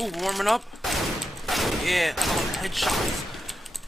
Ooh, warming up. Yeah, oh, headshots.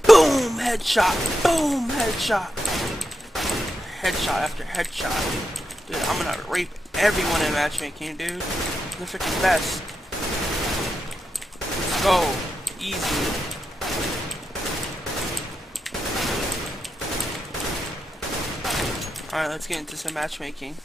Boom, headshot. Boom, headshot. Headshot after headshot. Dude, I'm gonna rape everyone in matchmaking, dude. The freaking best. Let's go. Easy. Alright, let's get into some matchmaking.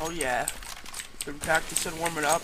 Oh yeah. Been practicing warming up.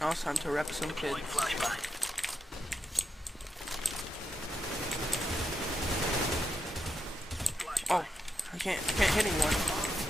Now it's time to rep some kids. Oh, I can't, I can't hit anyone.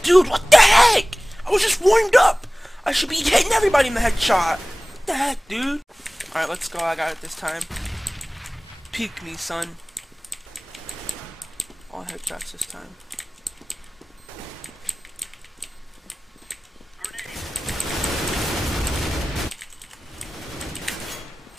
Dude, what the heck? I was just warmed up. I should be hitting everybody in the headshot. What the heck, dude? Alright, let's go. I got it this time. Peek me, son. All headshots this time.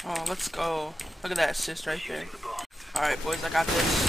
Oh, let's go. Look at that assist right there. Alright, boys, I got this.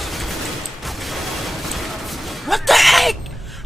What the heck?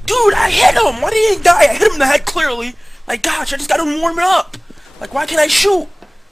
Dude, I hit him! Why did he die? I hit him in the head clearly. Like, gosh, I just got him warming up. Like, why can't I shoot?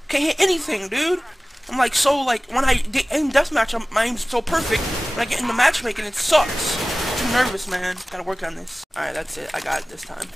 Can't hit anything, dude. I'm like, so, like, when I aim deathmatch, I'm, my aim's so perfect. When I get into matchmaking, it sucks. I'm too nervous, man. Gotta work on this. Alright, that's it. I got it this time.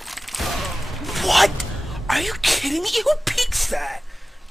What? Are you kidding me? Who peeks that?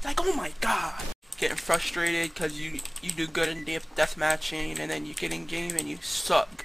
Like, oh my god. Getting frustrated because you you do good in death matching and then you get in game and you suck.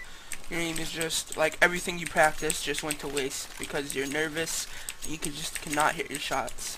Your aim is just, like, everything you practice just went to waste because you're nervous and you can just cannot hit your shots.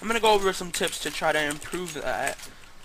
I'm gonna go over some tips to try to improve that.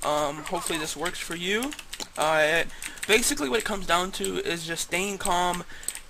Um, hopefully this works for you. Uh, basically what it comes down to is just staying calm,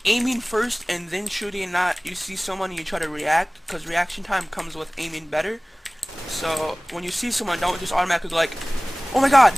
aiming first and then shooting, not you see someone and you try to react, because reaction time comes with aiming better. So when you see someone, don't just automatically like, oh my god.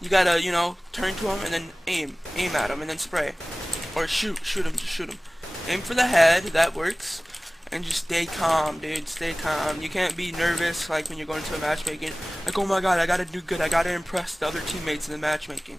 You gotta, you know, turn to them and then aim, aim at them and then spray, or shoot, shoot them, just shoot them. Aim for the head, that works. And just stay calm, dude. Stay calm. You can't be nervous like when you're going to a matchmaking. Like, oh my god, I gotta do good. I gotta impress the other teammates in the matchmaking.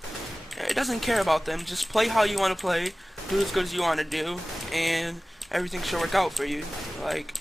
It doesn't care about them. Just play how you want to play. Do as good as you want to do. And everything should work out for you. Like,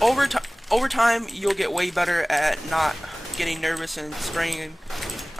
over time, over time, you'll get way better at not getting nervous and spraying.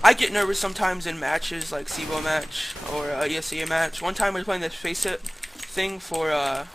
I get nervous sometimes in matches, like CEVO match or uh, ESEA match. One time we were playing this FACEIT thing for uh,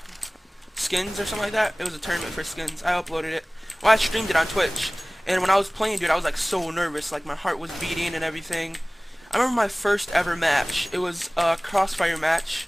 skins or something like that. It was a tournament for skins. I uploaded it. Well, I streamed it on Twitch. And when I was playing, dude, I was like so nervous. Like my heart was beating and everything. I remember my first ever match. It was a crossfire match.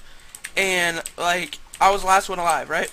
And like, I was the last one alive, right?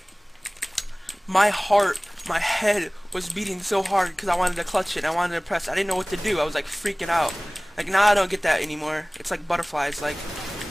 My heart, my head was beating so hard because I wanted to clutch it. I wanted to press. I didn't know what to do. I was like freaking out. Like now I don't get that anymore. It's like butterflies. Like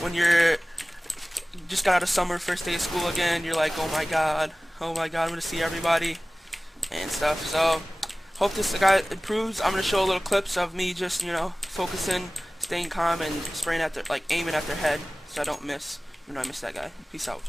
when you're just got out of summer, first day of school again, you're like, oh my god, oh my god, I'm gonna see everybody and stuff. So hope this guy improves. I'm gonna show a little clips of me just you know focusing, staying calm, and spraying at their like aiming at their head so I don't miss. You know I missed that guy. Peace out.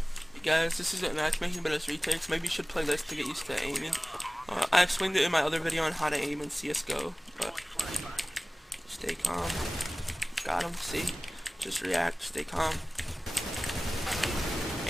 Guys, this isn't matchmaking, but it's retakes. Maybe you should play this to get used to aiming. Uh, I explained it in my other video on how to aim in CSGO, but stay calm. Got him, see? Just react, stay calm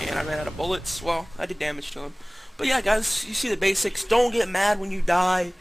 and I ran out of bullets. Well, I did damage to him. But yeah, guys, you see the basics. Don't get mad when you die.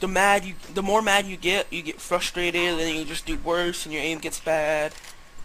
The mad you, the more mad you get, you get frustrated, and you just do worse, and your aim gets bad,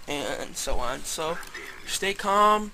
and so on. So, stay calm,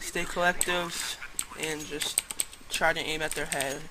stay collective, and just try to aim at their head.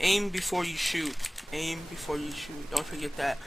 Aim before you shoot. Aim before you shoot. Don't forget that.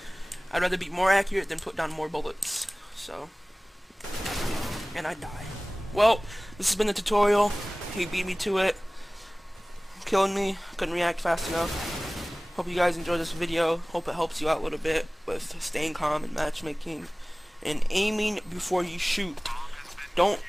I'd rather be more accurate than put down more bullets. So, and I die. Well, this has been the tutorial. He beat me to it. Killing me. Couldn't react fast enough. Hope you guys enjoyed this video. Hope it helps you out a little bit with staying calm and matchmaking. And aiming before you shoot. Don't...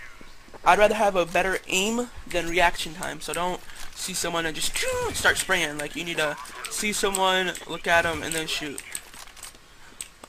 I'd rather have a better aim than reaction time. So don't see someone and just start spraying. Like, you need to see someone, look at them, and then shoot.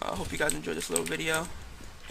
I uh, hope you guys enjoyed this little video.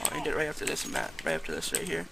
I'll end it right after this, Matt. Right after this right here.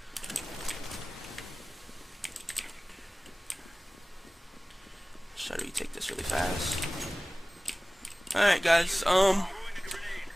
try to retake this really fast. Alright guys, um,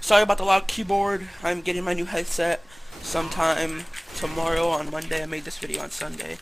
sorry about the loud keyboard. I'm getting my new headset sometime tomorrow on Monday. I made this video on Sunday.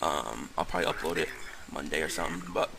Um, I'll probably upload it Monday or something, but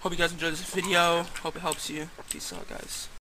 Hope you guys enjoyed this video. Hope it helps you. Peace out, guys.